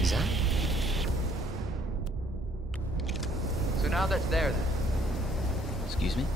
Is that? So now that's there then. Excuse me?